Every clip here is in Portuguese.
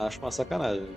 Acho uma sacanagem.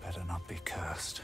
Better not be cursed.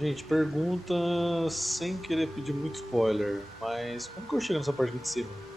Gente, pergunta sem querer pedir muito spoiler, mas como que eu chego nessa parte aqui de cima?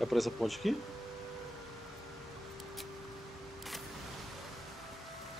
É por essa ponte aqui?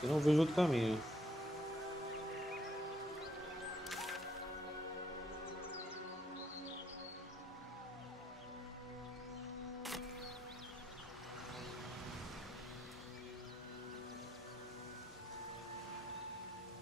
Eu não vejo outro caminho.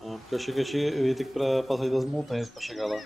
Ah, porque eu achei que eu ia ter que ir pra, das montanhas pra chegar lá.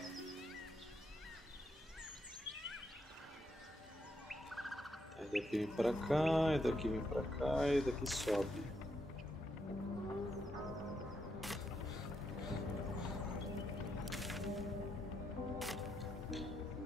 Aí daqui vem pra cá, e daqui vem pra cá, e daqui sobe.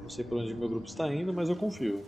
Não sei por onde meu grupo está indo, mas eu confio.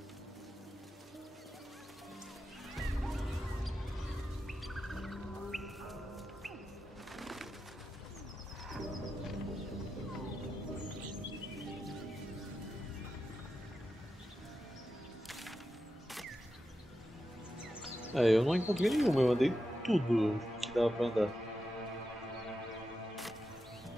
Não encontrei nenhuma, eu andei tudo que dava pra andar.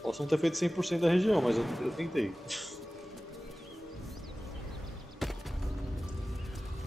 Posso não ter feito 100% da região, mas eu, eu tentei.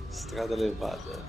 Estrada elevada.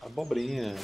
Abobrinha.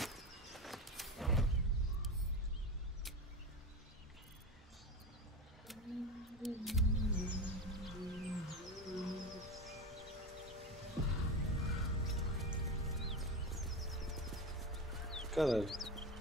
Cara,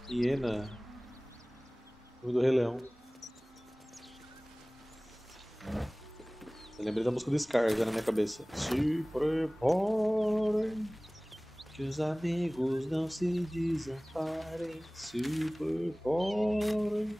hiena. Filme do Rei Leão. Eu lembrei da música do Scar já na minha cabeça. Se preparem, que os amigos não se desamparem. Se preparem.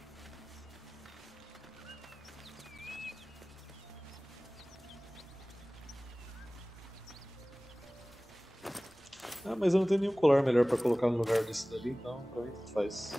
Mas eu não tenho nenhum colar melhor pra colocar no lugar desse dali, então pra mim faz.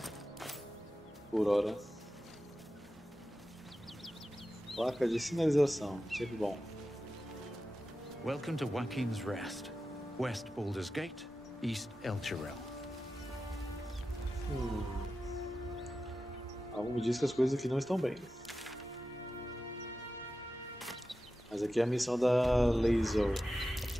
Por hora. Placa de sinalização, sempre bom. Welcome to Joaquin's Rest. West Baldur's Gate, East Elturel. Hum. Algo me diz que as coisas aqui não estão bem. Mas aqui é a missão da Laser.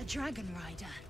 A dragon rider.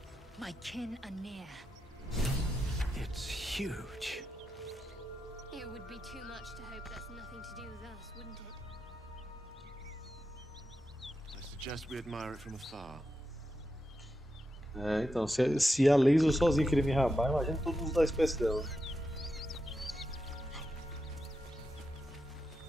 My kin are near. It's huge. It would be too much to hope that's nothing to do with us, wouldn't it? I suggest we admire it from afar. É, então, se, se a Laser sozinha queria me rabar, imagina todo mundo da espécie dela.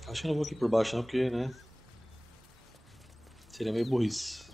Acho que eu não vou aqui por baixo não, porque, né? Seria meio burrice.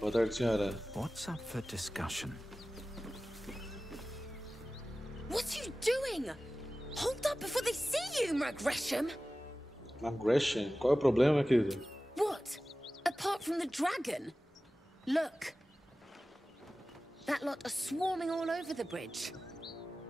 Boa tarde, senhora. What's up for discussion? What are you doing? Hold up before they see you, Gresham. Aggression? Qual é o problema, minha querida? What? Apart from the dragon? Look. That lot are swarming all over the bridge.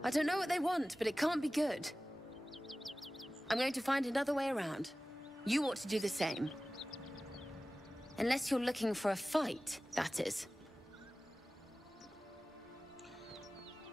I don't know what they want, but it can't be good. I'm going to find another way around. You ought to do the same. Unless you're looking for a fight, that is.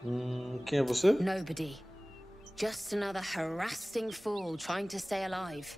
Hum, quem é você? Nobody. Just another harassing fool trying to stay alive.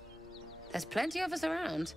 There's plenty of us around.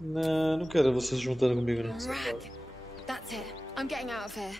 Não, não quero você se juntando comigo, não. That's it. I'm getting out of here.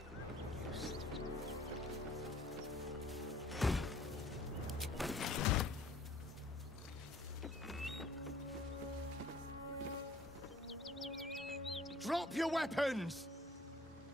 Your weapons!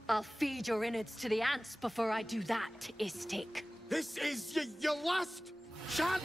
I'll feed your innards to the ants before I do that, Istik. This is your last chance!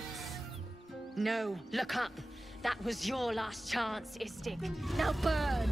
No, look up. That was your last chance, Istik. Now burn!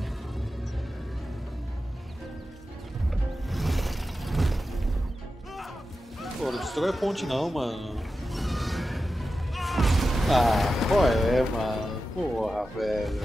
Pô, não destrói a ponte não, mano. Ah, qual é, mano? Porra, velho.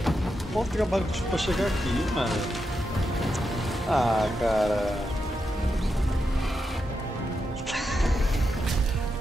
Qual o trabalho que eu tive pra chegar aqui, mano? Ah, cara.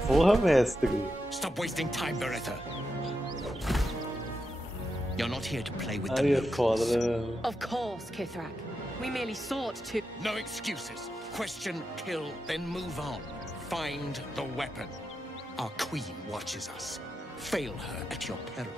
Porra, mestre. Stop wasting time, Beretta. You're not here to play with the Aí é foda, né? Of course, Kithrak. We merely sought to. No excuses. Question, kill, then move on. Find the weapon. Our queen watches us. Fail her at your peril.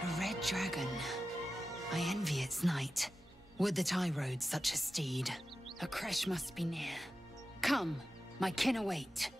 A red dragon. I envy its knight. Would that I rode such a steed. A crash must be near. Come, my kin await.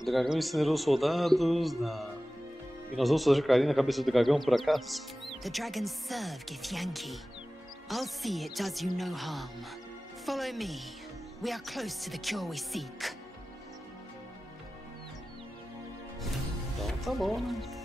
O dragão incinerou os soldados na... E nós vamos fazer carinho na cabeça do dragão, por acaso? The dragons serve Githyanki. I'll see it does you no harm. Follow me. We are close to the cure we seek. Então tá bom, né?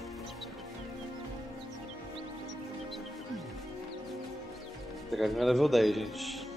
Dragão é level 10, gente.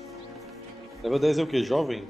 Level 10 é o que? Jovem?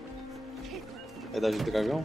É a idade do dragão?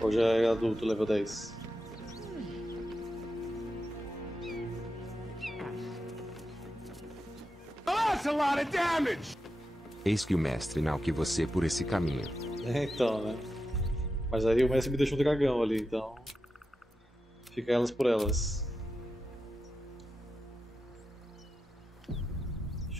Ou já é adulto, level 10? That's a lot of damage! Eis que o mestre não que você por esse caminho. É, então, né? Mas aí o mestre me deixou um dragão ali, então. Fica elas por elas.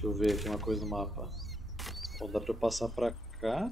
Deixa eu ver aqui uma coisa no mapa. Dá pra eu passar pra cá.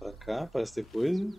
Pra cá, parece ter coisa.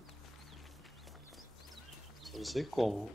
Só não sei como.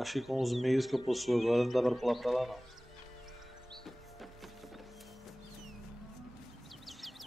Acho que com os meios que eu possuo agora não dá pra pular pra lá não.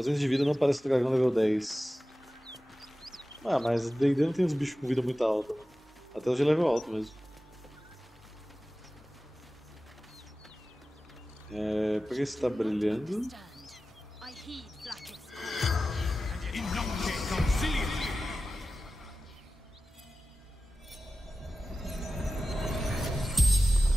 Fazendo de vida não parece dragão level 10. Ah, mas D&D não tem uns bichos com vida muito alta. Até os de level alto mesmo. É, por que você tá brilhando?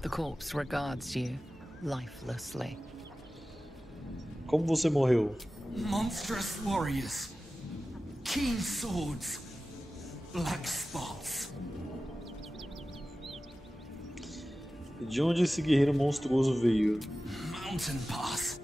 The corpse regards you lifelessly. Como você morreu? Monstrous warriors. Keen swords. Black spots. De onde esse guerreiro monstruoso veio? Mountain pass.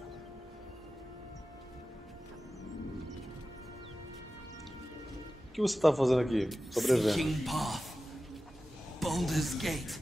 O que você tá fazendo aqui? Sobrevivendo. Path. Boulder's Gate.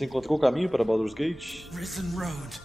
Você encontrou o caminho para Baldur's Gate? Risen Road.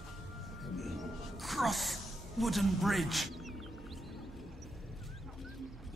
Cross Wooden Bridge.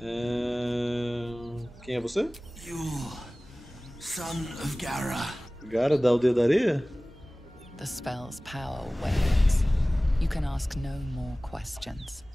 É... Quem é você? Yule. Son of Gara. Gara da Aldeia da Areia? The spell's power wanes. You can ask no more questions.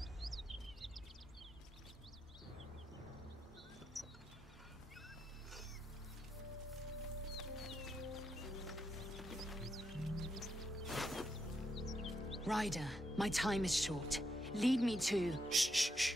Ryder, my time is short. Lead me to. Shh, shh, shh.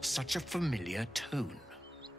Such a familiar tone.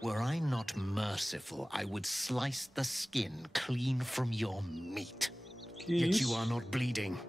Were I not merciful, I would slice the skin clean from your meat. Que Yet you are not bleeding.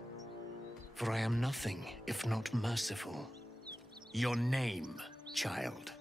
For I am nothing if not merciful. Your name, child.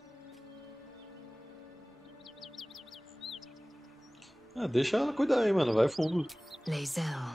Ah, deixa ela cuidar aí, mano. Vai fundo. Lazel.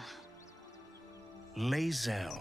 Lazel.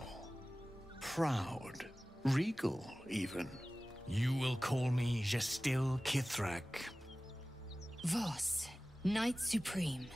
Proud. Regal, even. You will call me Gestil Kithrak. Vos, Knight Supreme.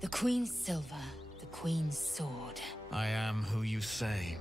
The Queen's silver, the Queen's sword. I am who you say.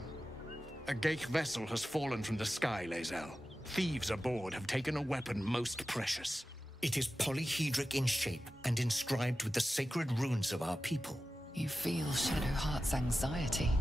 A Geich vessel has fallen from the sky, Lazel. Thieves aboard have taken a weapon most precious. It is polyhedric in shape and inscribed with the sacred runes of our people. You feel Shadowheart's anxiety.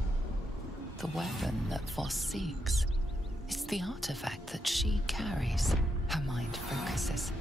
The weapon that Voss seeks. It's the artifact that she carries. Her mind focuses.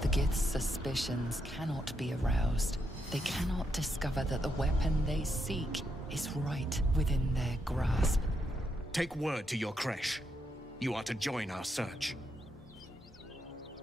The Gith's suspicions cannot be aroused. They cannot discover that the weapon they seek is right within their grasp. Take word to your creche. You are to join our search.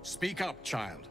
Speak up, child.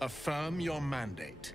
Affirm your mandate.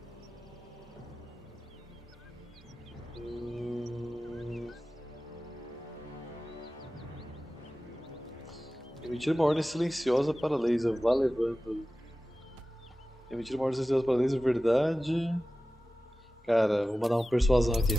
Emitir uma ordem silenciosa para laser. Vá levando. Emitir uma ordem silenciosa para laser, verdade. Cara, vou mandar uma persuasão aqui.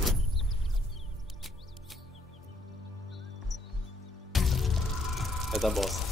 Vai dar bosta.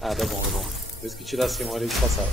Ah, dá bom, dá bom. Depois que tirasse uma hora de passar.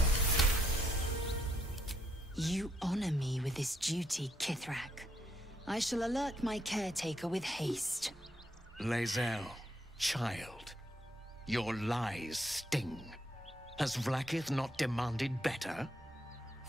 You honor me with this duty, Kithrak. I shall alert my caretaker with haste. Lae'zel, child, your lies sting. Has Vlakith not demanded better?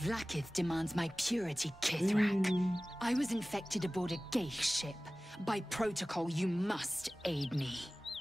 Vlakith demands my purity, Kithrak. Mm. I was infected aboard a Geich ship. By protocol, you must aid me.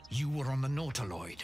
You were on the Nautiloid.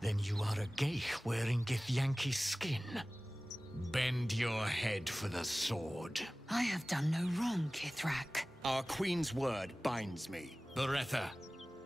Then you are a Geich wearing Githyanki skin. Bend your head for the sword. I have done no wrong, Kithrak. Our queen's word binds me. Beretha,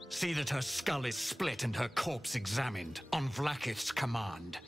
see that her skull is split and her corpse examined, on Vlakith's command.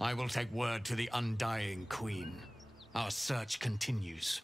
I will take word to the Undying Queen. Our search continues.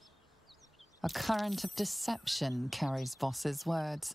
A current of deception carries Voss's words.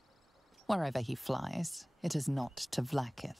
Wherever he flies, it is not to Vlakith.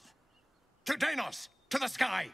To Danos! To the sky!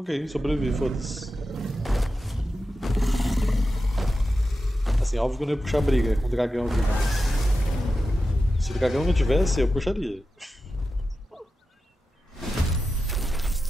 Ok, sobrevivi, foda-se. Assim, óbvio que eu não ia puxar briga com o dragão aqui, mas... Se o dragão não tivesse, eu puxaria.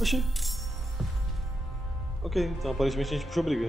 Oxi. Ok, então aparentemente a gente puxou briga.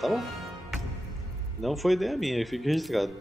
Tá bom. Não foi ideia minha, fica registrado.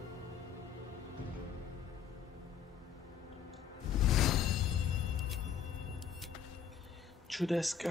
To the sky.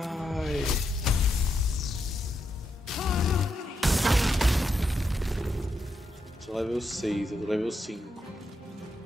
Sou level 6, eu tô level 5.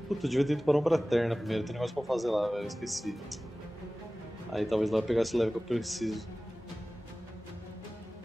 Puta, eu devia ter ido para Umbra Terna primeiro, tem negócio pra fazer lá, velho, esqueci. Aí talvez lá eu pegasse o level que eu preciso.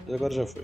Mas agora já foi.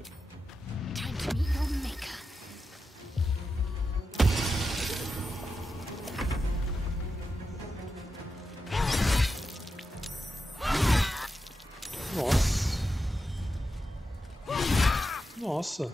Nossa.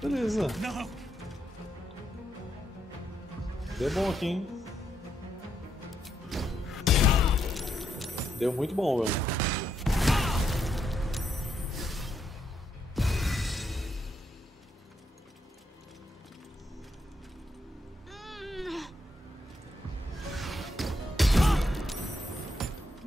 Beleza. Deu bom aqui, hein? Deu muito bom, velho.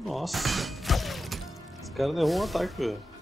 Nossa. Esse cara errou um ataque, velho.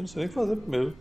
Eu não sei nem o que fazer primeiro.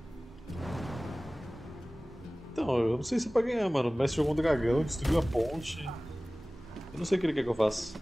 Então, eu não sei se é pra ganhar, mano. O mestre jogou um dragão, destruiu a ponte. Eu não sei o que ele quer que eu faça.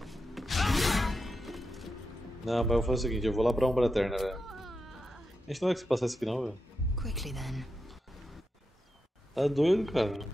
Não, mas eu vou fazer o seguinte, eu vou lá pra Umbra Eterna, velho. A gente não vai conseguir passar isso aqui não, velho. Tá doido, cara.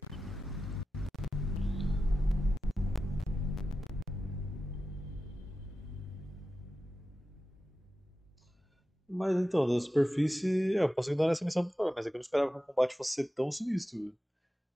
Então, da superfície, é, eu posso ignorar essa missão mas é que eu não esperava que o combate fosse ser tão sinistro.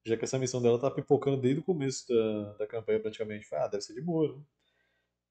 Já que essa missão dela tá pipocando desde o começo da, da campanha praticamente. Ah, deve ser de boa, né?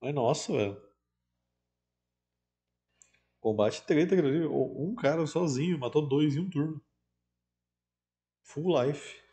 Mas nossa, velho. Combate treta, ali. Um cara sozinho matou dois em um turno. Full life.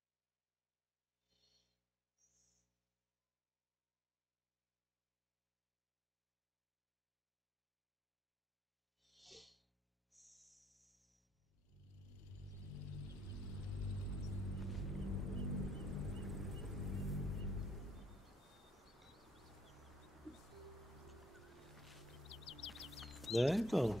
É, então.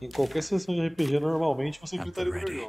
Em qualquer sessão de RPG, normalmente você enfrentaria o dragão.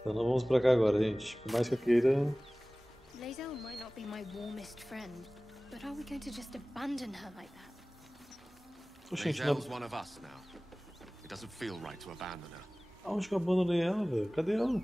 Então não vamos pra cá agora, gente. Por mais que eu queira. Lae'zel might not be my warmest friend, But are we going to just abandon her like that? Na... one of us now. It doesn't feel right to abandon her. aonde que eu abandonei ela, velho? Cadê ela?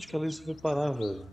Onde que a Lisa foi parar, velho?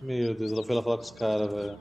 Meu Deus, ela foi lá falar com os caras, velho.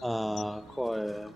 Ah, qual é?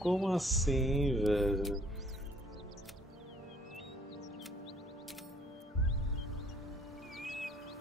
Como assim, velho?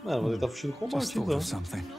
Mano, ele tá fugindo do Just combate então.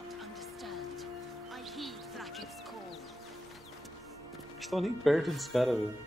A gente tava nem perto dos caras, velho.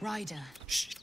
Ryder,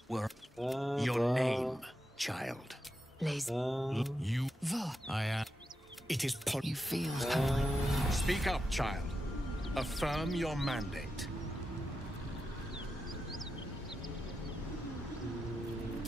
Were Ah, your tá. name, child? Lays. Ah, You. Va. I am. It is Pol. You feel Speak up, child. Affirm your mandate.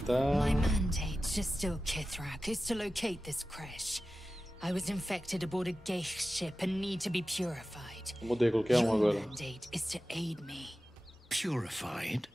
tá. My mandate to still Kithrak is to locate this crash. I was infected aboard a Geich ship and need to be purified. Eu mudei, coloquei um Your agora. mandate is to aid me. Purified?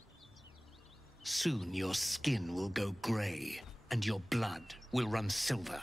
Soon your skin will go grey, and your blood will run silver.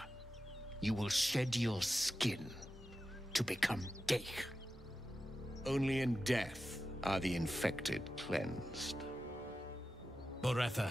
You will shed your skin to become Geich. Only in death are the infected cleansed. Boretha,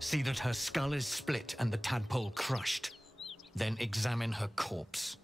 see that her skull is split and the tadpole crushed. Then examine her corpse.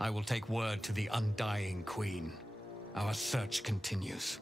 I will take word to the Undying Queen. Our search continues.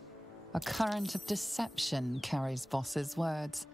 A current of deception carries Voss's words.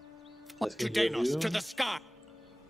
Esse To que a gente já Danos, viu. to the sky!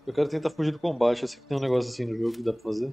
Eu quero tentar fugir do combate. Eu sei que tem um negócio assim no jogo que dá pra fazer.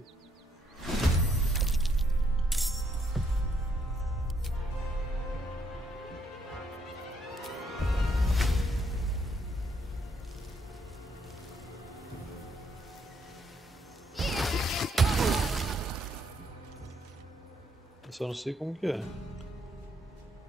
Eu só não sei como que é.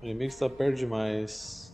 O inimigo está perto demais.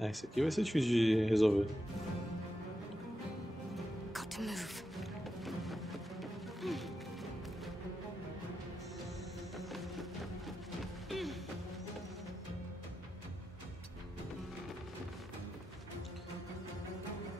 É, esse aqui vai ser difícil de resolver.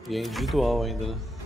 E é individual ainda, né?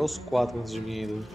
Os quatro antes de mim ainda.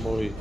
Morri.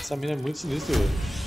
Essa mina é muito sinistra, velho.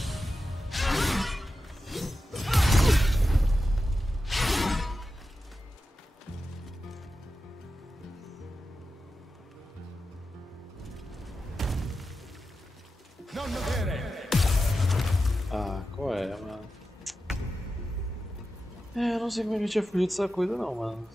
É, eu não sei como a gente ia fugir dessa coisa não, mano.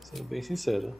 Sendo bem sincero.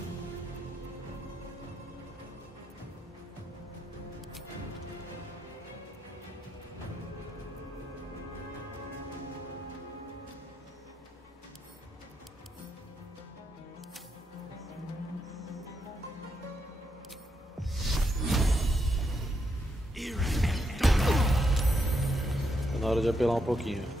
Apelar um pouquinho.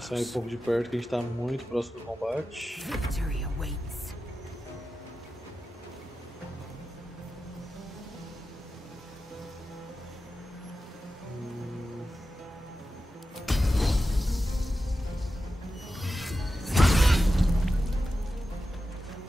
Sair um pouco de perto que a gente tá muito próximo do combate. Victory awaits.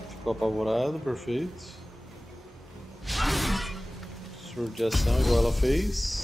Ficou apavorado, perfeito. Surto de ação igual ela fez.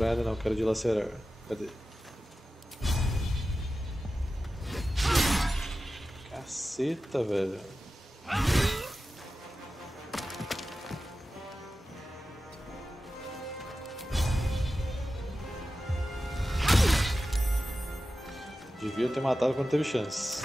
Nada não, quero dilacerar. Cadê? Caceta, velho. Devia ter matado quando teve chance.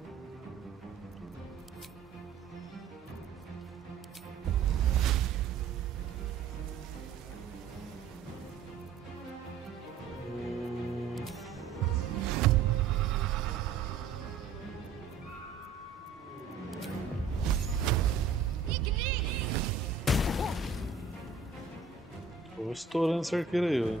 Arqueira aí.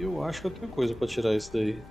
Eu acho que eu tenho coisa pra tirar isso daí.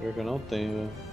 Pior que eu não tenho, velho.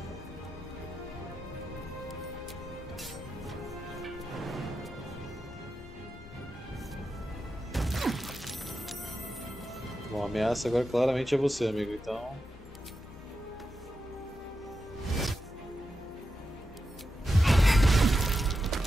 Ameaça agora claramente é você, amigo, então.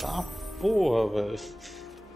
Tá porra, velho.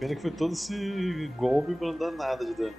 Pena que foi todo esse golpe pra não dar nada de dano.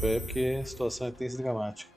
Pé porque a situação é tensa e dramática.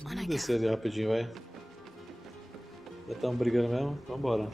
Vamos descer ali rapidinho, vai. Já estamos brigando mesmo? Então bora.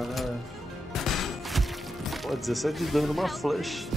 Velho? Pô, 17 de dano numa flash.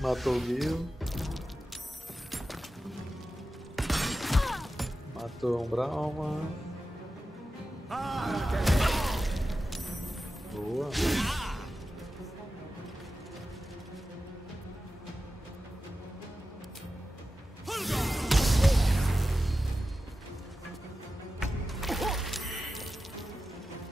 Matou o Gil. Matou um Brauma. Boa.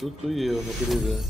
Tu, tu e eu, meu querido.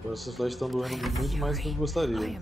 Agora essas flashes estão doendo muito mais do que eu gostaria.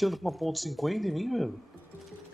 Tirando com uma ponto .50 em mim, velho?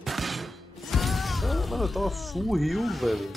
Ah, mano, eu tava full heal, velho.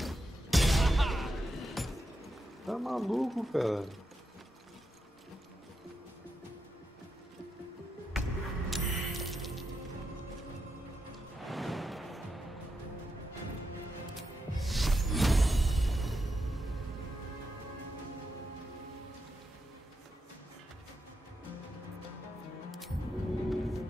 Tá maluco, cara.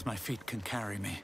As my feet can carry me.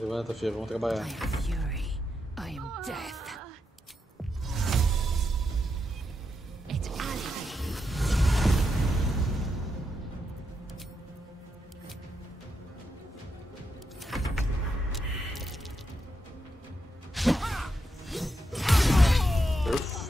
Levanta, filha, vamos trabalhar.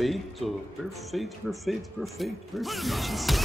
Perfeito, perfeito, perfeito, perfeito, perfeitíssimo.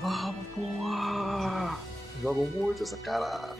Vamos, boa! Jogam muito essa cara.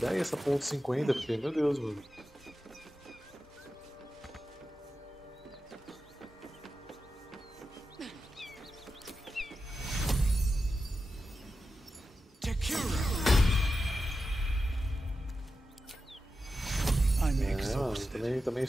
Dá aí essa ponto 50, porque, meu Deus, mano.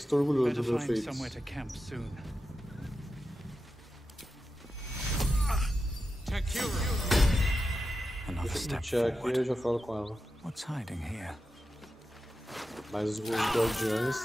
Estou orgulhoso dos meus feitos. Deixa eu aqui e eu já falo com ela. What's hiding here? Mais os guardiões.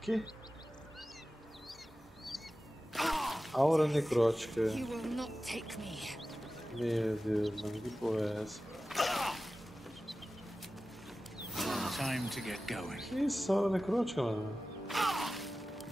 Que? Aura necrótica. Meu Deus, mano, que porra é essa? Time to get going. Que isso, aura necrótica, mano?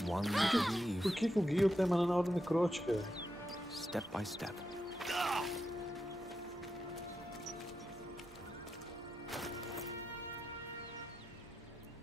One Por que, leave, por que, que o Gil tá emanando aura necrótica? step by step.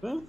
Hã?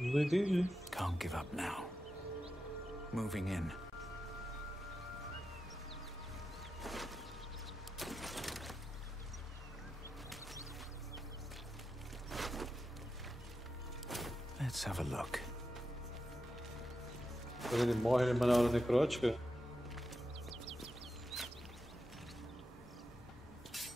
Não entendi. Can't give up now. Moving in. Let's have a look. Quando ele morre, ele emana aura necrótica?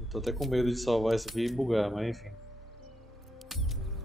Eu tô até com medo de salvar isso aqui e bugar, mas enfim.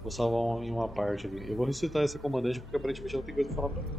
Vou salvar um- em uma parte aqui. Eu vou ressuscitar essa comandante porque aparentemente ela tem coisa pra falar pra mim.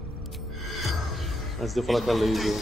Antes de eu falar com a Laser.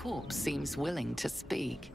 Corpse seems willing to speak,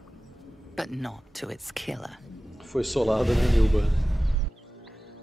but not to its killer. Foi solada, né, Nilba?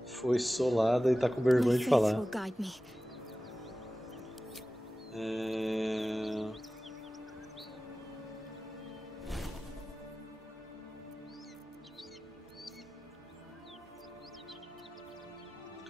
Foi solada e tá com vergonha de falar. É...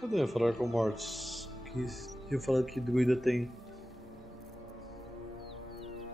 Cadê falar com mortos? Que tinha falado que druida tem.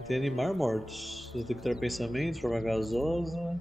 Tem animar mortos. Detectar pensamentos, forma gasosa.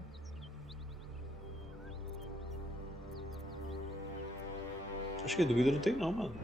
Que druida não tem não, mano.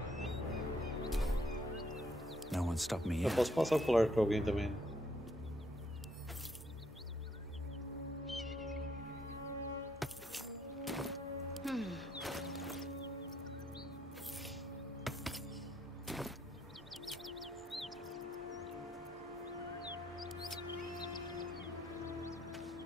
No one stopped me Eu posso passar o colar pra alguém também.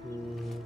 Hum.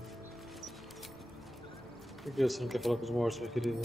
Por que você não quer falar com os mortos, minha querida?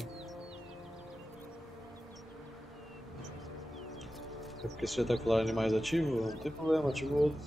Porque você já tá com o line mais ativo? Não tem problema, ativa o outro.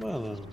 Mano.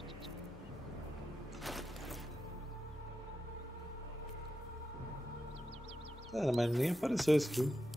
Cara, mas nem apareceu esse aqui.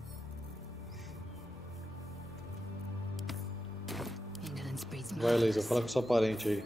Vai, Laser, fala com sua parente aí.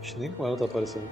Acho que nem com ela tá aparecendo.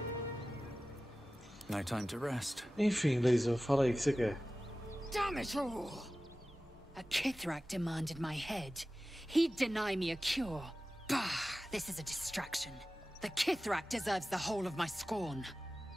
No time to rest. Enfim, Laser, fala aí o que você quer. Damn it all! A Kithrak demanded my head. He'd deny me a cure. Bah, this is a distraction. The Kithrak deserves the whole of my scorn.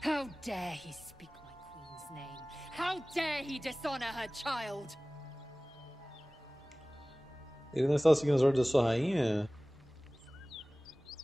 How dare he speak my queen's name? How dare he dishonor her child? Ele não estava seguindo as ordens da sua rainha?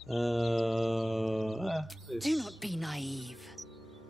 Ah, é, Do not be naive.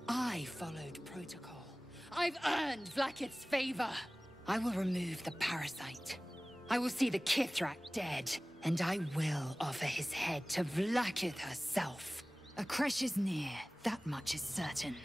I followed protocol. I've earned Vlaakith's favor. I will remove the parasite. I will see the Kithrak dead, and I will offer his head to Vlaakith herself. Akresh is near, that much is certain.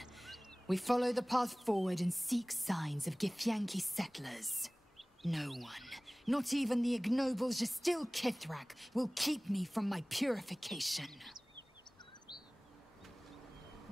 We follow the path forward and seek signs of Githyanki settlers. No one, not even the ignoble Jastil Kithrak, will keep me from my purification.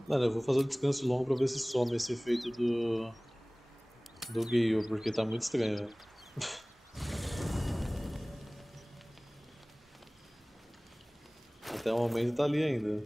Mano, eu vou fazer um descanso longo pra ver se some esse efeito do. do Gale, porque tá muito estranho. velho. Até o momento tá ali ainda.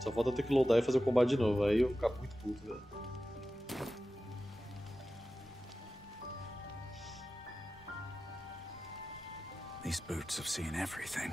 Só falta ter que loadar e fazer o combate de novo, aí eu vou ficar muito puto, velho. These boots have seen everything.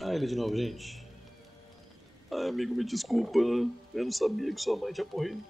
Ah, ele de novo, gente. Ai, amigo, me desculpa. Eu não sabia que sua mãe tinha morrido.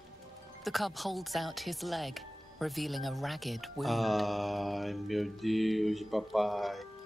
The cub holds out his leg, revealing a ragged wound. Ai, meu Deus papai.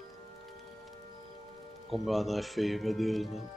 Como meu anão é feio, meu Deus, mano.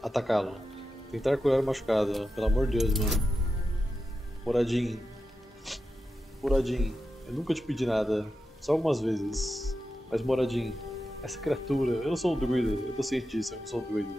Atacá-lo. Tentar curar o machucado, pelo amor de Deus, mano. Moradinho. Moradinho, eu nunca te pedi nada. Só algumas vezes. Mas Moradinho, essa criatura. Eu não sou um druida, eu tô ciente disso, eu não sou um druida.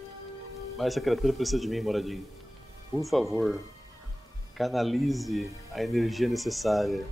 Mas essa criatura precisa de mim, Moradinho. Por favor, canalize a energia necessária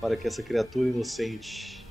para que essa criatura inocente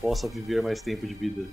possa viver mais tempo de vida.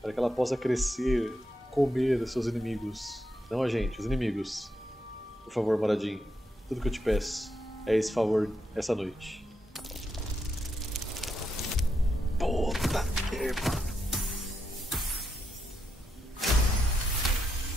Para que ela possa crescer, comer seus inimigos. Não a gente, os inimigos. Por favor, Moradinho, tudo que eu te peço é esse favor essa noite. Puta que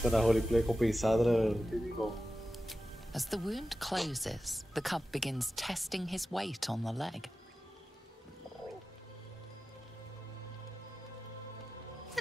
Quando a roleplay é compensada, não tem nem como. As the wound closes, the cub begins testing his weight on the leg.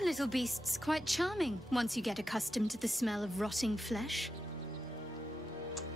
The little beast's quite charming once you get accustomed to the smell of rotting flesh.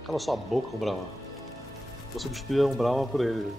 Cala sua boca, um Brahma. Vou substituir um Brahma por ele.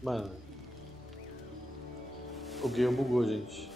Mano. O game bugou, gente.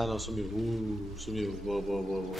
Ah não, sumiu. Uh, sumiu. Boa, boa, boa, boa.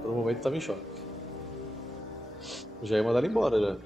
Por um momento tava em choque. Já ia mandar ele embora já.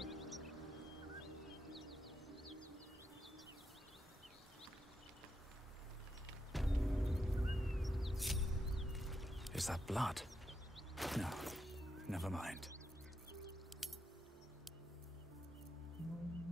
Is that blood? No. Never mind.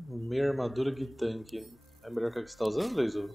Meia armadura Gitank. É melhor que a que você tá usando, Laser?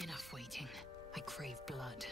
Enough waiting. I crave blood.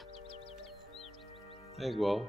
É igual.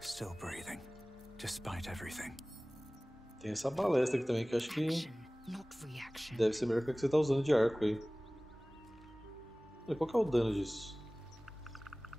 Still breathing, despite everything. Tem essa balestra aqui também que eu acho que Not reaction. deve ser melhor que a que você tá usando de arco aí. Olha, Qual que é o dano disso?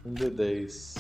Um D10.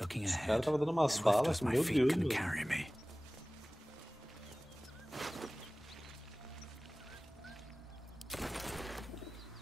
Looking Esse ahead, cara tava dando umas balas as que, my meu feet Deus, mano.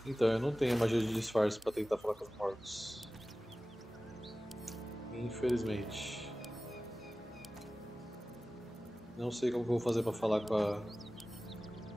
Então, eu não tenho magia de disfarce pra tentar falar com os mortos. Infelizmente. Não sei como que eu vou fazer pra falar com a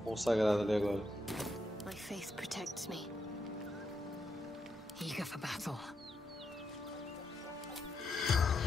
consagrada ali agora. My faith protects me. Eager for battle.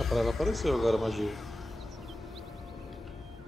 A parada apareceu agora a magia.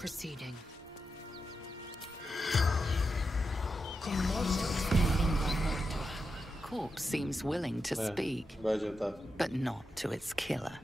proceeding. Corpse seems willing to É, speak, vai adiantar. but not to its killer.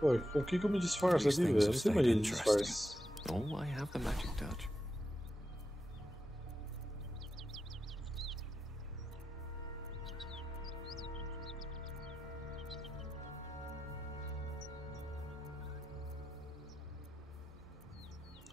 Pô, com o que, que eu me disfarço aqui, velho? Eu não sei de disfarce. Oh, I have the magic touch.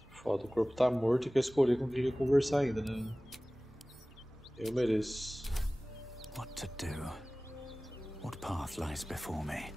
Foda, o corpo tá morto e quer escolher com quem quer conversar ainda, né? Eu mereço. What to do? What path lies before me?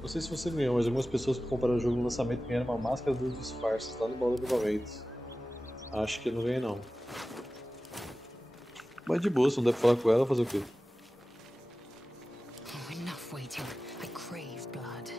Não sei se você ganhou, mas algumas pessoas que compraram o jogo no lançamento ganharam uma máscara dos disfarces lá no baú do equipamento. Acho que eu não ganhei não. Mas de boa, se não der pra falar com ela, fazer o quê? Oh, enough waiting. I crave blood.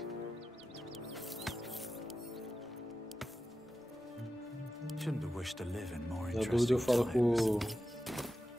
Shouldn't have wished to live in more Na dúvida eu falo com,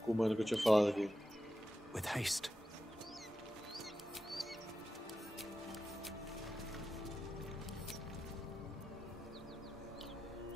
com o mano que eu tinha falado aqui. With haste.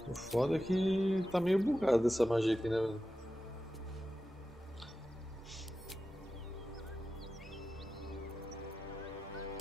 O foda é que tá meio bugado essa magia aqui, né? velho?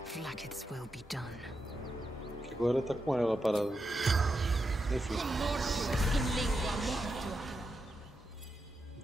Flacket's will be done. Que agora tá com ela a parada. Enfim.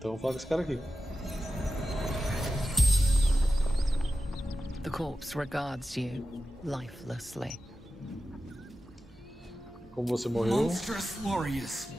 Então fala com esse cara aqui. The corpse regards you lifelessly. Como você morreu? Monstrous warriors.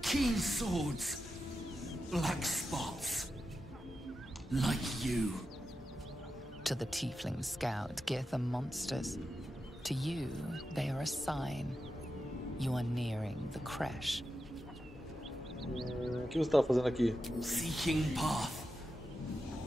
Keen swords. Black spots. Like you. To the tiefling scout, Gith are monsters. To you, they are a sign. You are nearing the crash. Hum, O que você tava fazendo aqui? Seeking path.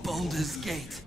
Baldur's Gate.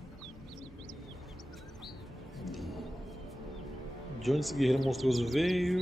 De onde esse guerreiro monstruoso veio?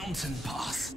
Mountain Pass.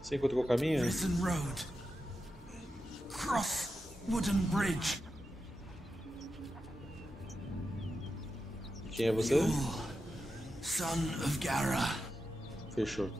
Você encontrou o caminho? Prison Road. Cross Wooden Bridge. Quem é você? Son of Gara. Fechou.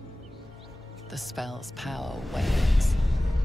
The spell's power wanes.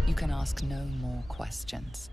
You can ask no more questions.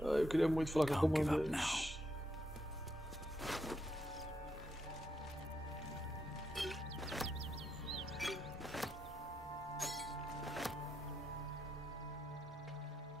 Ah, eu queria muito falar com o Can't give up comandante.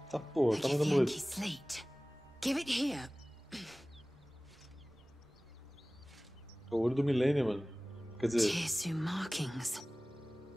Tá porra, tá mandando Yankee muito. Give it here. É o olho do milênio, mano. Quer dizer, Tirsu markings.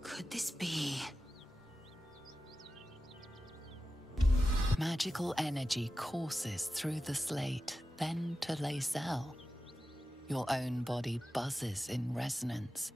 Could this be? Magical energy courses through the slate, then to Lae'zel. Your own body buzzes in resonance.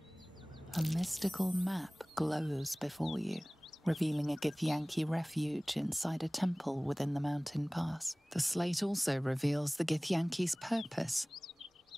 A mystical map glows before you, revealing a Githyanki refuge inside a temple within the mountain pass. The slate also reveals the Githyanki's purpose.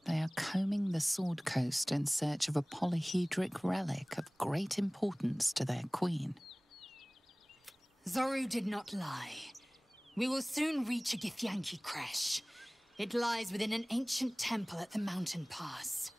They are combing the Sword Coast in search of a polyhedric relic of great importance to their queen. Zoru did not lie. We will soon reach a Githyanki crash. It lies within an ancient temple at the mountain pass.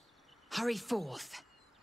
Hurry forth.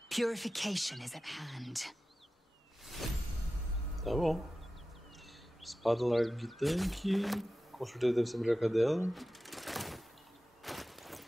Purification is at hand. tá bom. Espada larga de tanque. Com certeza deve ser melhor que a dela.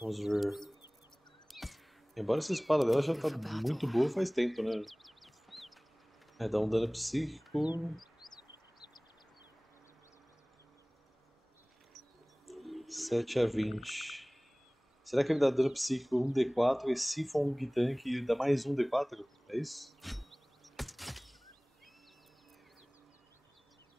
Vamos ver. Embora essa espada dela já tá muito boa faz tempo, né? É, dá um dano psíquico. Sete a vinte. Será que ele dá dano psíquico 1d4 e se for um tanque dá mais um d4? É isso?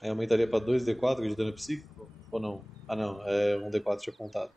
Aí aumentaria pra 2d4 de dano psíquico? Ou não? Ah não, é 1d4 tinha contado.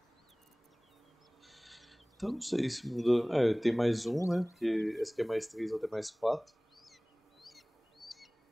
Então não sei se muda. É, tem mais um, né? Porque esse aqui é mais 3, outro é mais 4.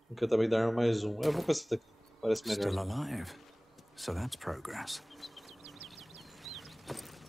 Encantamento da arma mais um. Eu vou com essa daqui. Parece melhor. Still alive. So that's progress.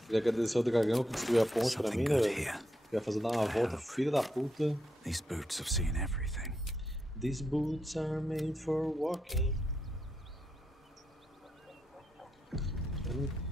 Queria agradecer ao dragão que destruiu a ponte pra mim, né? Queria fazer dar uma volta, filha da puta. These boots have seen everything. These boots are made for walking.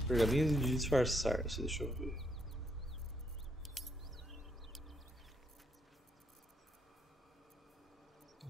Pergaminhos de disfarçar-se, deixa eu ver.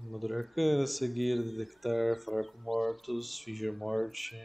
Armadura arcana, seguir, detectar, falar com mortos, fingir morte,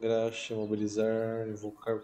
graxa, mobilizar, invocar?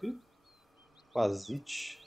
Quasite,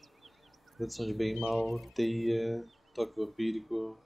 redução de bem e mal, teia, toque vampírico.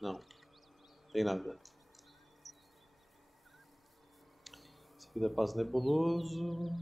Não, tem nada. Dá passo nebuloso,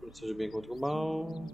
proteção de bem contra o mal.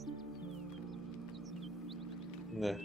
Né.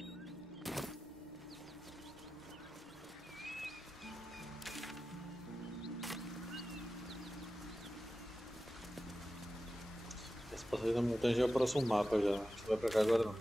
Essa passagem da montanha já é o próximo mapa já. Gente não vai pra cá agora não.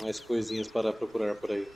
Mais coisinhas para procurar por aí.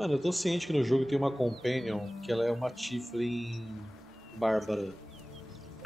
Mano, eu tô ciente que no jogo tem uma companion que ela é uma Tiflin bárbara.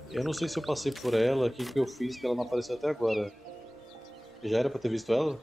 Eu não sei se eu passei por ela, o que, que eu fiz que ela não apareceu até agora. Já era pra ter visto ela?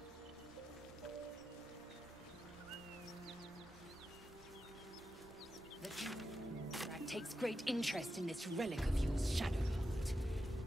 Takes great interest in this relic of yours, Shadowheart.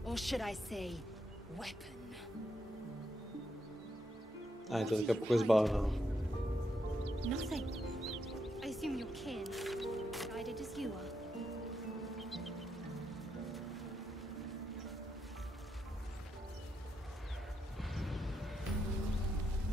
Or should I say, weapon? Ah, então daqui a pouco não. Nothing. I assume you're kin. Guided as you are.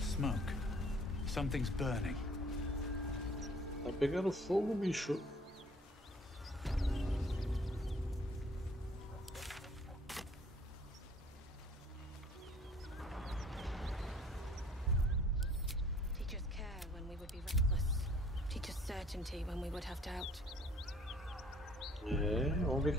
Smoke. Something's burning. Tá pegando fogo, bicho.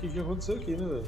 É, vamos ver o que, que aconteceu aqui, né, velho?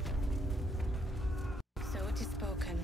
So it is spoken,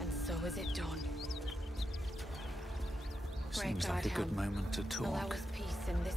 and so is it done. Great Seems like a good moment to talk. peace in this.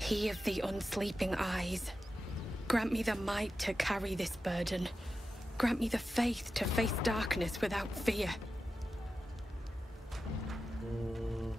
He of the unsleeping eyes. Grant me the might to carry this burden. Grant me the faith to face darkness without fear. Hmm.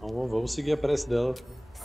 Vamos, vamos seguir a prece dela.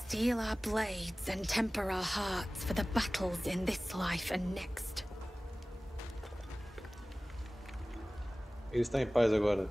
Steel our blades and temper our hearts for the battles in this life and next. Ele está em paz agora.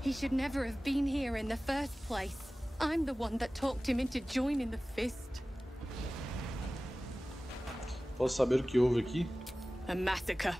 He should never have been here in the first place. I'm the one that talked him into joining the fist. Posso saber o que houve aqui? A massacre.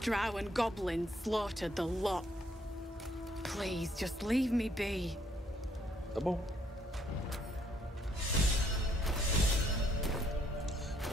Drow and goblins slaughtered the lot. Please, just leave me be. Tá bom.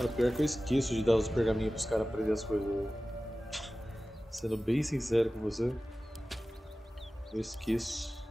Pior que eu esqueço de dar os pergaminhos pros caras aprender as coisas. Sendo bem sincero com você. Eu esqueço.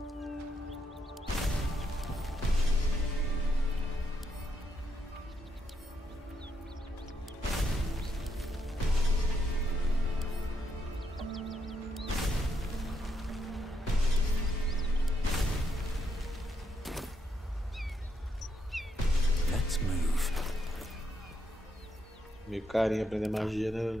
Carinho aprender magia, né?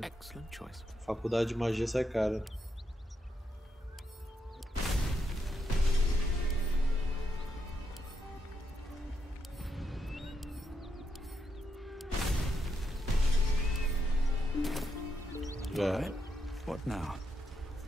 Faculdade de magia sai cara. Já. Right. What now?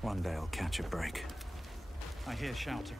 One day I'll catch a break. I hear shouting.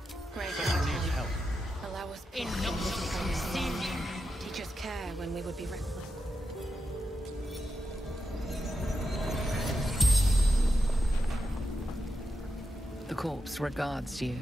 Corpse regards you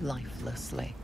lifelessly.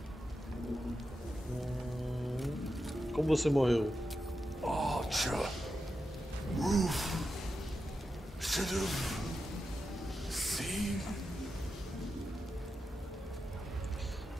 Como você morreu? Watcher. Roof. Should have seen.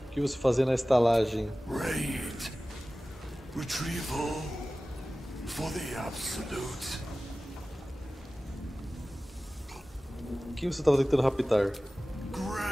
O que você fazia na estalagem? Raid. Retrieval. For the absolute. O que você estava tentando raptar? Grand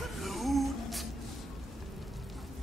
Absolute.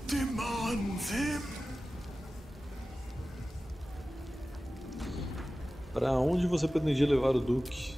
Demands him. Para onde você pretendia levar o Duque?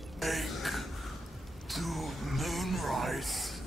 To Moonrise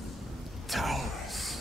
Towers.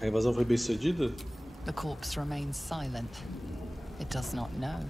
A invasão foi bem sucedida? The corpse remains silent. It does not know.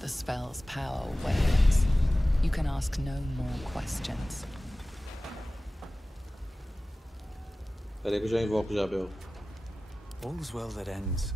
The spell's power wanes. You can ask no more questions. Peraí que eu já invoco já, Bel. All's well that ends.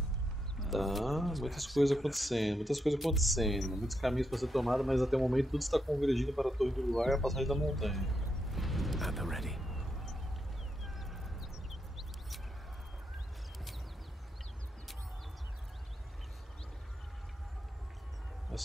Tá, muitas coisas acontecendo, muitas coisas acontecendo, muitos caminhos para ser tomado, mas até o momento tudo está convergindo para a Torre do Luar e a passagem da montanha. At the ready.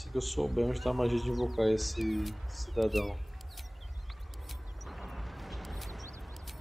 Assim que eu souber onde está a magia de invocar esse cidadão.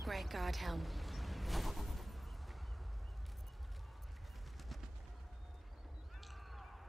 Great Guard Helm.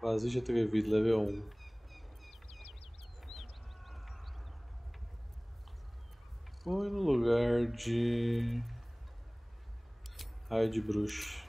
Vazio atrevido, level 1. Põe no lugar de. Raio de bruxo.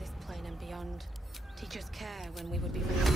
This plane and beyond. Teach us care when we would be ready.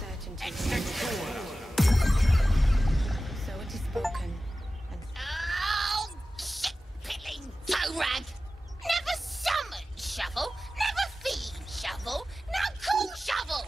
Certainty. So it is spoken. And Oh, shit-pilling toe-rag! Never summon shovel, never feed shovel, no cool shovel!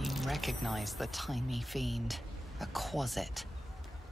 You recognize the tiny fiend, a quasit.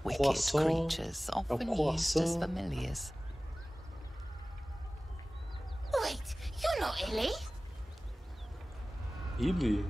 Wicked Croissant. creatures, often used as familiars. Illy?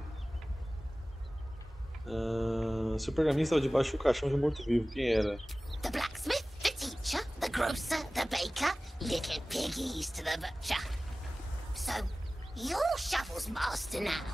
Ah, seu pergaminho estava debaixo do caixão de um morto-vivo. Quem era? The blacksmith, the teacher, the grocer, the baker, little piggies to the butcher. So, you're shovel's master now.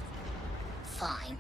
Fine.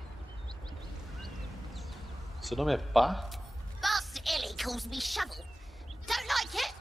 Seu nome é Pá? Master Illy calls me shovel. Don't like it?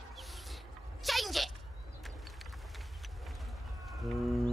Change it. Hum...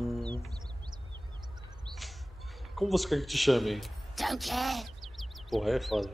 Como você quer que te chamem? Don't care. Porra, é foda.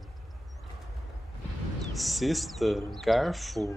Cesta, garfo.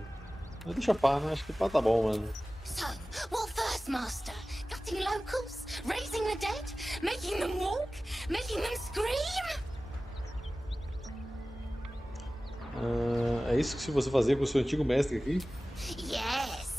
Ah, Deixa pá, né? Acho que pá tá bom, mano. So, what first, Master? Gutting locals? Raising the dead? Making them walk? Making them scream? Ah, é isso que você fazia com o seu antigo mestre aqui? Yes.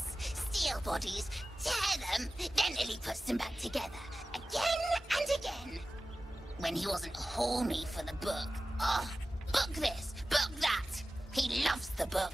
Steal bodies, tear them, then Illy puts them back together. Again and again. When he wasn't horny for the book. Oh, book this, book that. He loves the book.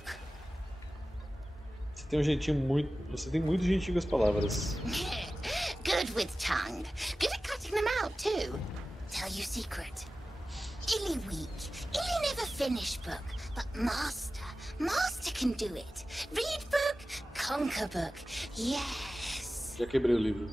Você tem um jeitinho muito. Você tem muito jeitinho com as palavras. Good with tongue. Good at cutting them out, too. Tell you secret. Illy weak. Illy never finish book. But Master, Master can do it. Read book, conquer book. Yes. Já quebrei o livro.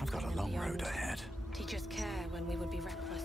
I've got a long road ahead. Teach us care when we would be reckless.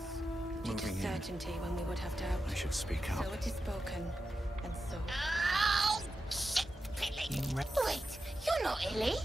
Teach us Moving in. certainty when we would have doubt. I should speak up. So it is spoken. And so. Oh, shit-pilling. Wait, you're not Illy.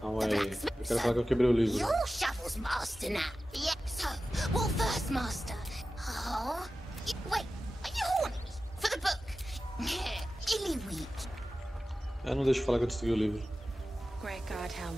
Calma aí. Eu quero falar que eu quebrei o livro. You're Shovel's master now. Yeah. So, well, first, master? Oh, wait. Are you horny for the book? Illy weak. Eu não deixo eu falar que eu destruí o livro. Great God, Helm,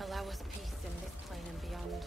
allow us peace in this plane and beyond.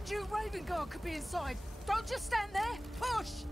Grand Duke Ravengard could be inside. Don't just stand there. Push!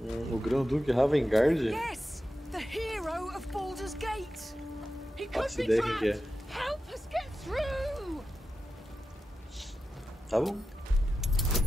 Hum, o Grão-Duque Ravengard? Yes! The hero of Baldur's Gate! He could be é. trapped! Help us get through! Tá bom.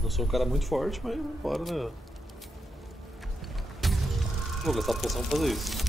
Não sou um cara muito forte, mas bora, né? Vou gastar poção pra fazer isso.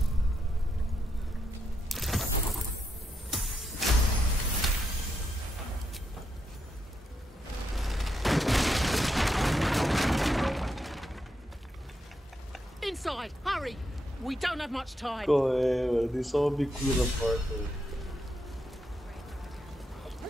Qual é, mano? Dei só uma bicuda na porta. velho.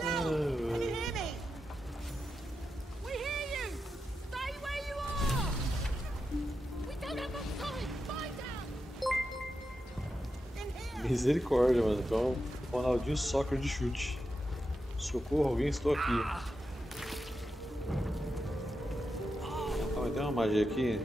Ah, velho. Misericórdia, mano. Então, Ronaldinho Soccer de chute. Socorro, alguém, estou aqui. Calma, tem uma magia aqui.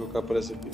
Vou trocar por essa aqui.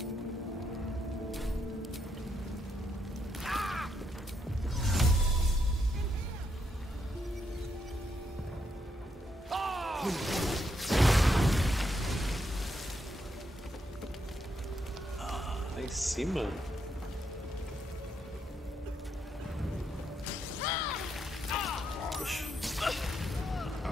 Lá em cima?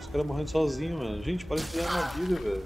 Os caras morrendo sozinhos, mano. Gente, para de criar vida, velho.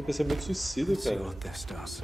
Esse PC é muito suicida, cara. what this does.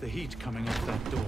The heat coming off that door.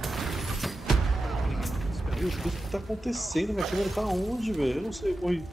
Meu Deus, o que tá acontecendo? Minha câmera tá onde, velho? Eu não sei, morri.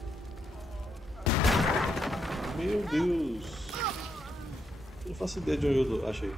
Meu Deus. Eu não faço ideia de onde eu tô. Achei.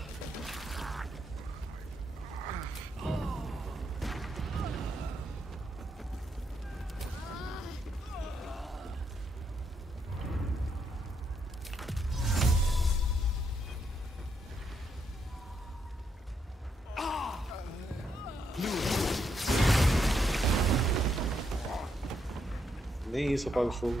Isso apaga o fogo.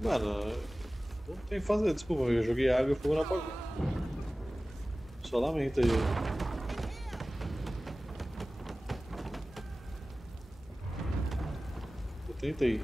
Mano, não tem o que fazer, desculpa, eu joguei água e o fogo não apagou. Só lamento aí. Eu tentei.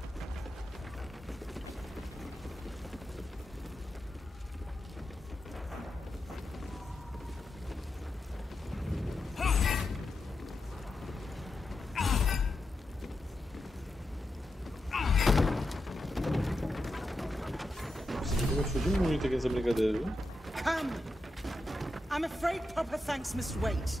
Proper must wait.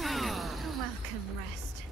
A welcome rest.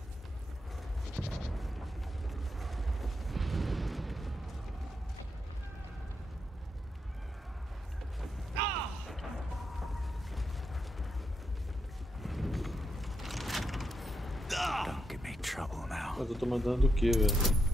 Don't give me trouble now. Mas eu tô mandando o que, velho?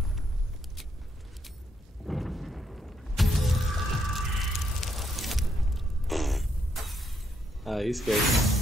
Esquece.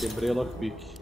Quebrei a lockpick.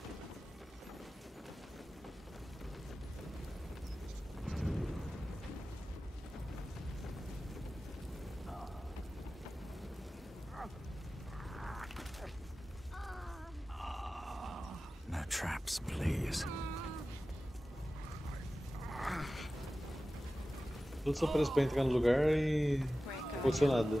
Tudo só parece pra entrar no lugar e. Não aconteceu nada.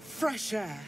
Fresh air.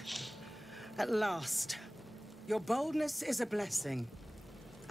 At last. Your boldness is a blessing.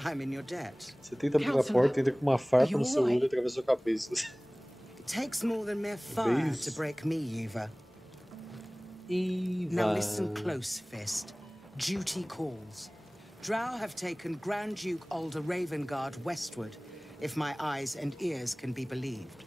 I'm in your debt. Você tenta abrir a porta, entra com uma farpa no seu olho e atravessa sua cabeça. It takes more than mere fire Base. to break me, Eva. Eva. Now listen close, Fist. Duty calls. Drow have taken Grand Duke Alder Ravengard westward, if my eyes and ears can be believed.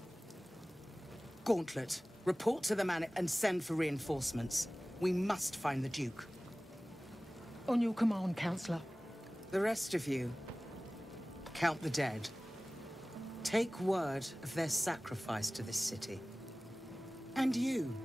Gauntlet, report to the man and send for reinforcements. We must find the Duke. On your command, Counselor. The rest of you, count the dead. Take word of their sacrifice to this city. And you,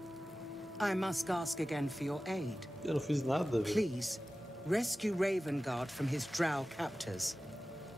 I must ask again for your aid. Eu não fiz nada, velho. Please, rescue Ravengard from his drow captors.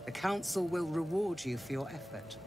The Council will reward you for your effort.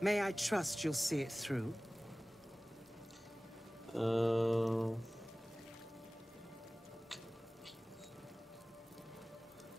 May I trust you'll see it through? Ahn.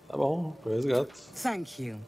Tá bom, pro resgate. Thank you.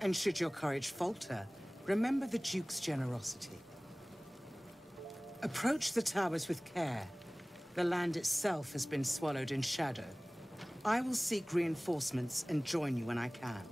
And should your courage falter, Remember the Duke's generosity. Approach the towers with care. The land itself has been swallowed in shadow. I will seek reinforcements and join you when I can.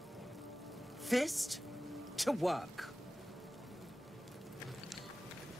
Fist, to work.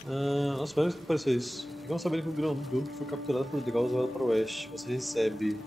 Ah, nossa, parece que apareceu isso. Ficamos sabendo que o Grão Duque foi capturado por Droll levado para o oeste. Você recebe.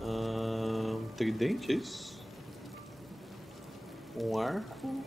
ah, um tridente, é isso? Um arco.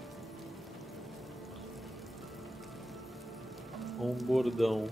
Um bordão.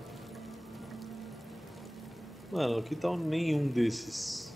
Mano, que tal nenhum desses?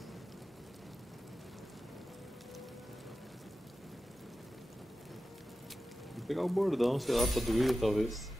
Vou pegar o bordão, sei lá, pra druida talvez.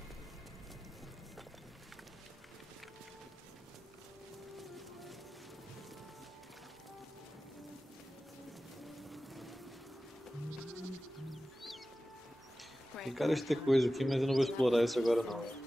Tem cara de ter coisa aqui, mas eu não vou explorar isso agora não.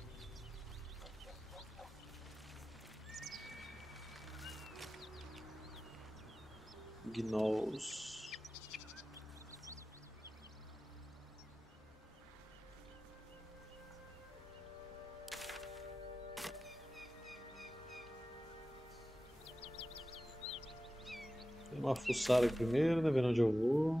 Tem uma fuçada aqui primeiro, né? Vendo onde eu vou.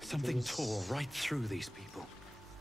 Something tore right through these people.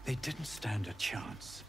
They didn't stand a chance.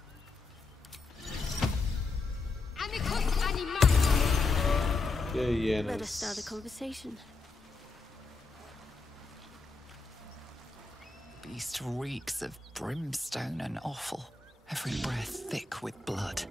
Que hienas. Let us start a conversation. Beast reeks of brimstone and offal, every breath thick with blood.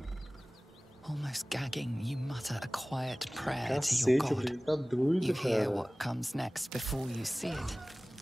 Almost gagging, you mutter a quiet prayer to your god. tá doido, You hear cara. what comes next before you see it.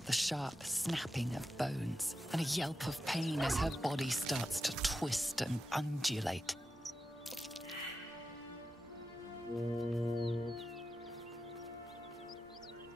The sharp snapping of bones, and a yelp of pain as her body starts to twist and undulate.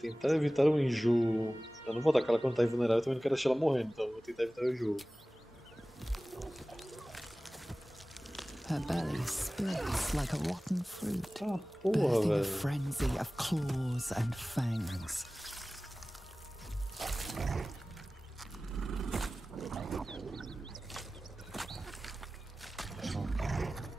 Tentar evitar o enjoo. Eu não vou atacar ela quando tá invulnerável, eu também não quero deixar ela morrendo, então vou tentar evitar o enjoo. Her belly splits like a rotten fruit, porra, birthing a frenzy of claws and fangs.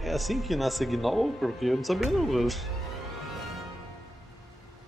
É assim que nasce Gnoll? Porque eu não sabia não, velho.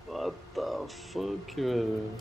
What the fuck, velho.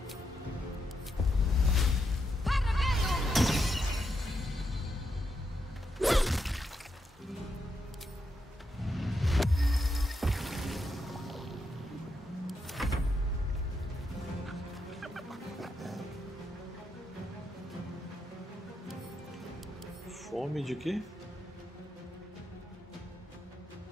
Fome de quê?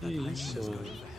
Que isso, mano?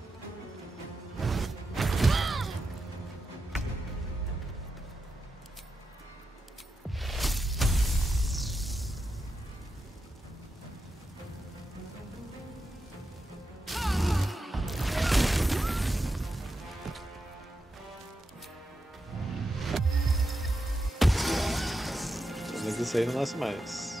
Isso aí não nasce mais.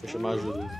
Vou chamar ajuda.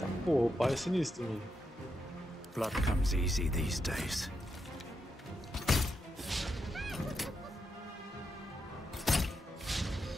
Tá, porra, o pai é sinistro, mano. Blood comes easy these days.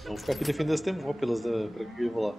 Vamos ficar aqui defendendo as Termópilas, né? Pra que eu vou lá?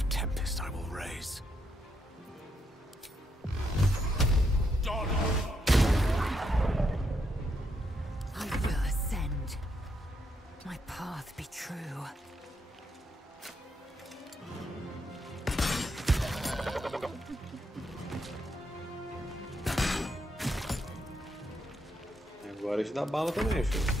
Agora a gente dá bala também, filho.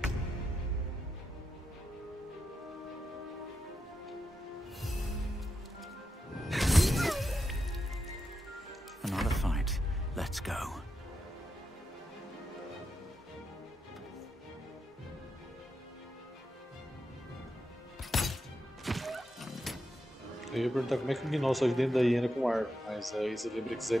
Eu ia perguntar como é que o Gnoll sai de dentro da hiena com arco, mas aí você lembra que Zé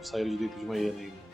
saiu de dentro de uma hiena ainda.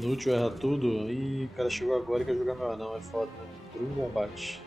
Inútil, erra tudo. Ih, o cara chegou agora e quer jogar meu anão, é foda, né? Um combate.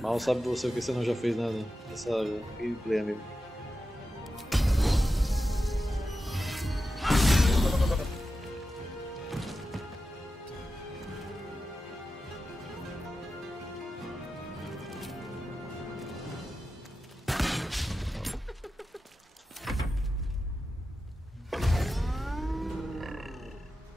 Mal sabe você o que você não já fez na, nessa gameplay, amigo.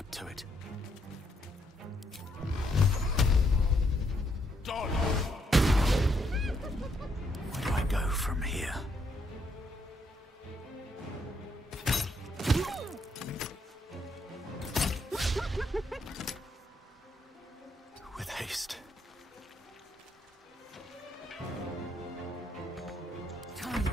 Step to it.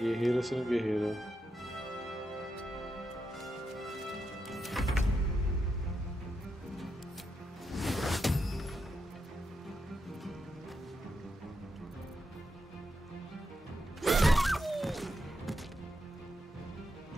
Guerreiro sendo guerreiro.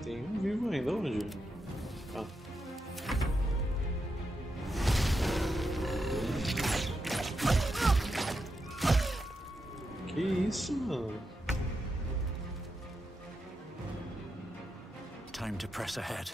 Tem um vivo ainda, onde? Ah. Que isso, mano? To press ahead.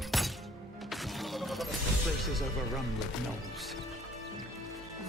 The place is overrun with gnolls.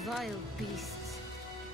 Vile beasts.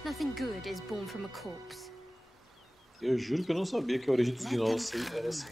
Nothing good is born from a corpse. Eu juro que eu não sabia que a origem dos gnolls era assim.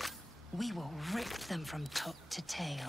We will rip them from top to tail.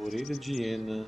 Orelha de hiena.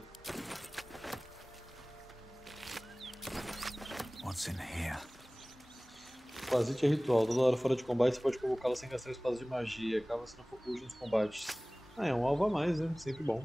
What's é ritual. Toda hora fora de combate você pode convocá-la sem gastar espaço de magia. Acaba se não for nos combates. Ah, é um alvo a mais, né? Sempre bom.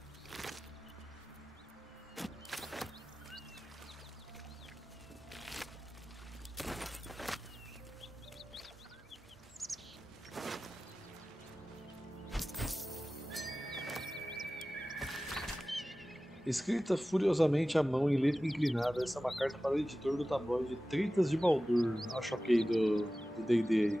Escrita furiosamente à mão em letra inclinada, essa é uma carta para o editor do tabloide Tritas de Baldur. Ah, choquei do D&D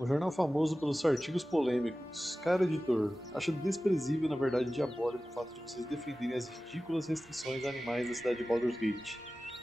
Um jornal famoso pelos artigos polêmicos. Cara editor, acho desprezível, na verdade diabólico, o fato de vocês defenderem as ridículas restrições a animais da cidade de Baldur's Gate.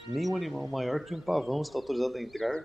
Nenhum animal maior que um pavão está autorizado a entrar?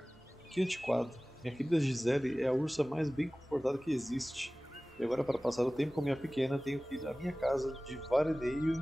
Que antiquado. Minha querida Gisele é a ursa mais bem comportada que existe. E agora, para passar o tempo com minha pequena, tenho que ir à minha casa de varaneio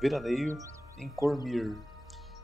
veraneio em Cormir.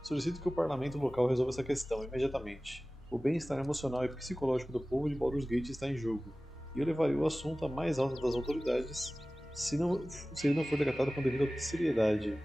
Solicito que o parlamento local resolva essa questão imediatamente. O bem-estar emocional e psicológico do povo de Baldur's Gate está em jogo, e eu levaria o assunto à mais alta das autoridades se, não, se ele não for tratado com devida seriedade.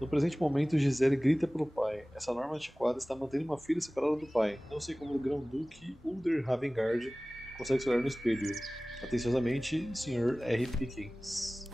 No presente momento, Gisele grita pelo pai. Essa norma antiquada está mantendo uma filha separada do pai. Não sei como o grão-duque Ulder Ravengard consegue se olhar no espelho. Atenciosamente, Sr. R. Pickens.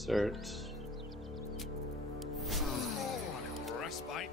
Certo. Respite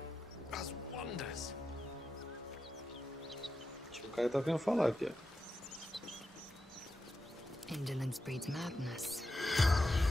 does wonders. Acho que o cara tá querendo falar aqui. Indolence breeds madness.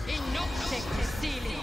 Inoptic Cecilia!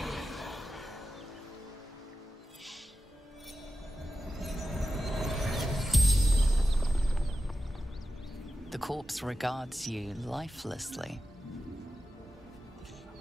The corpse regards you lifelessly.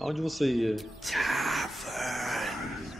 Aonde você ia? Tavern.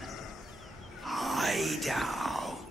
Hideout.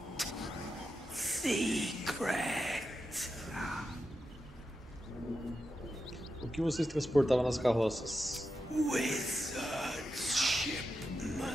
Secret. O que vocês transportavam nas carroças? Wizard shipment.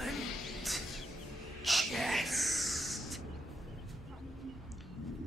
Chest.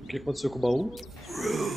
O que aconteceu com o baú? Rugan.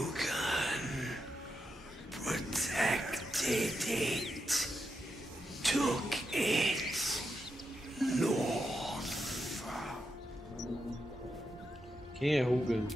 Quem é Rugan?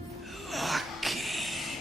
Lucky.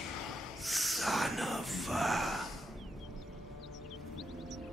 Son of a.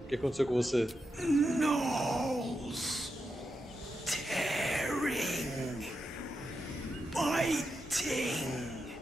O que aconteceu com você? Nose. Tearing. Biting.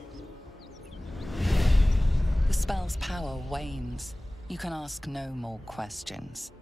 The spell's power wanes. You can ask no more questions.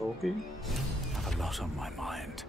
Ok. Have a lot on my mind.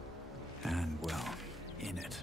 And, well, in it.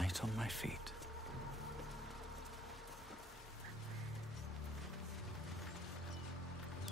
Light on my feet.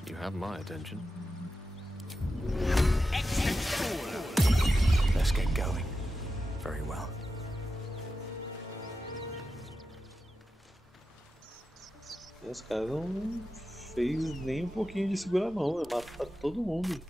You have my attention. Let's get going. Very well. Os caras não fez nem um pouquinho de segurar a mão, né? mataram todo mundo.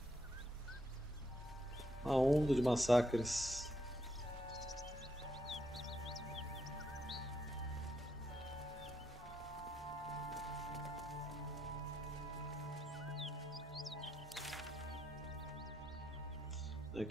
Uma onda de massacres.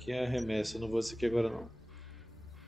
Aqui é a remessa, eu não vou aqui agora não.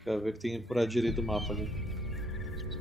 Quero ver o que tem por à direita do mapa ali.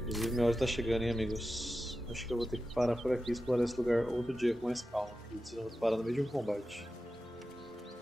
Inclusive minha hora está chegando, hein amigos. Acho que eu vou ter que parar por aqui e explorar esse lugar outro dia com mais calma, senão eu vou parar no meio de um combate.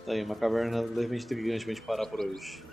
Tá aí, uma caverna levemente intrigante pra gente parar por hoje.